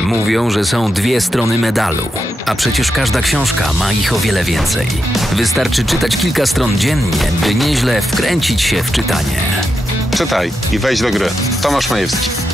Mówią, że są dwie strony medalu, a przecież każda książka ma ich o wiele więcej. Wystarczy czytać kilka stron dziennie, by nieźle wkręcić się w czytanie. Czytaj i wejdź do gry. Tomasz Majewski.